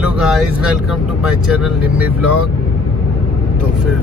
Hello guys welcome to my channel Nimmi blog तो फिर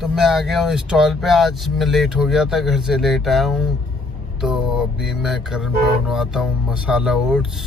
तो मैं आ गया हूँ स्टॉल पे। आज मैं लेट हो गया था, घर से लेट आया हूँ। तो अभी मैं करण पे बनवाता हूँ मसाला ओट्स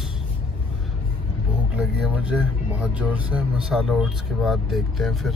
भूख लगी है मुझे, बहुत ज़ोर से। मसाला ओट्स के बाद देखते हैं फिर।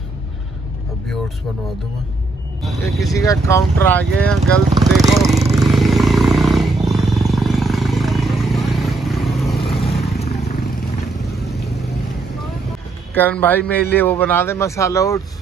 अभी ओट्स बनवा दूँगा। ये किसी का काउंटर आ गया है, गलत देखो करण भाई मेरे लिए वो बना दे मसाला ओट्स।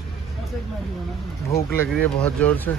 भूख लग रही है बहुत ज़ोर से।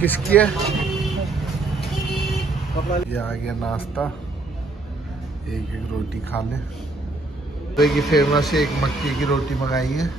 किसकी है? ये आ गया नाश्ता। एक एक रोटी खा ले। तो की फ़ेमस एक मक्की की रोटी मंगाई है।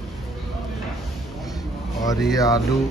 और ये आलू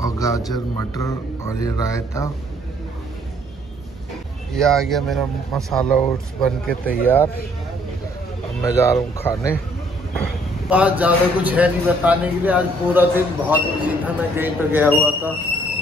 और गाजर, मटर और ये रायता। ये आ गया मेरा मसाला ओट्स बन के तैयार। अब मैं जा रहा हूँ खाने। आज ज़्यादा कुछ है नहीं बताने के लिए। आज पूरा दिन बहुत बिज़ी था। मैं कहीं पर गया हुआ था।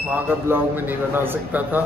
वहाँ का ब्लॉग में नहीं बना सकता था।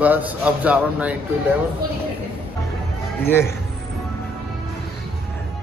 बस अब जा रहा हूँ नाइन टू इलेवन। ये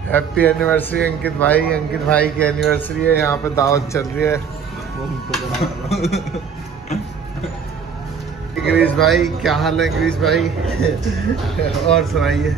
हैप्पी एनिवर्सरी अंकित भाई। अंकित भाई की एनिवर्सरी है। यहाँ पे दावत चल रही है। ग्रीस भाई, क्या हाल है गिरीश भाई? और सुनाइए।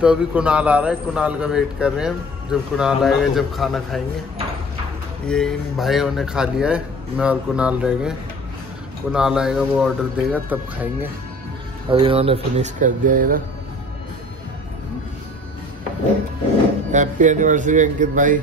तो अभी कुणाल आ रहा है, कुणाल का वेट कर रहे हैं। जब कुणाल आएगा, जब खाना खाएँगे। ये इन भाइयों ने खा लिया है, मैं और कुणाल रह गए। कुणाल आएगा, वो ऑर्डर देगा, तब खाएँगे। अभी इन्होंने फिनिश कर दिया इधर हैप्पी एनिवर्सरी अंकित भाई।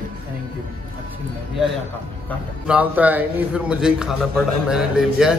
कुणाल तो आया नहीं, फिर मुझे ही खाना पड़ा, मैंने ले लिया है।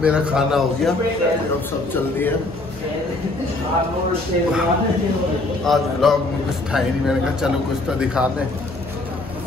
मेरा खाना हो गया, अब सब चल दिया आज ब्लॉग में कुछ था ही नहीं, मैंने कहा चलो कुछ तो दिखा दें।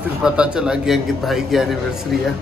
फिर पता चला कि अंकित भाई की एनिवर्सरी है।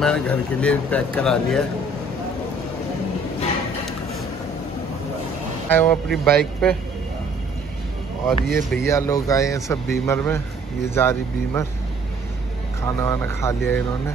मैंने घर के लिए पैक करा लिया आया हूँ अपनी बाइक पे। और ये भैया लोग आए हैं सब बीमर में, ये जा रही बीमर खाना वाना खा लिया इन्होंने।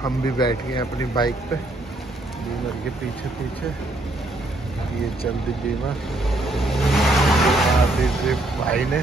हम भी बैठ गए अपनी बाइक पे। बीमर के पीछे पीछे। ये चल दी बीमर भाई ने।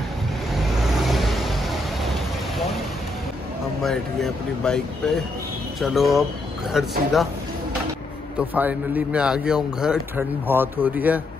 हम बैठ गए अपनी बाइक पे। चलो अब घर सीधा। तो फाइनली मैं आ गया हूँ घर। ठंड बहुत हो रही है।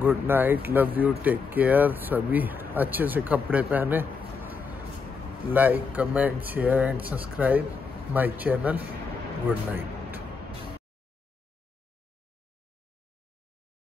Good night love you take care सभी अच्छे से कपड़े पहने। Like comment share and subscribe my channel good night